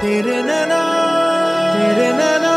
तेरे नैना तेरे नैना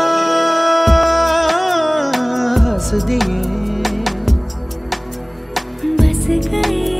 हंस दिए। बस गए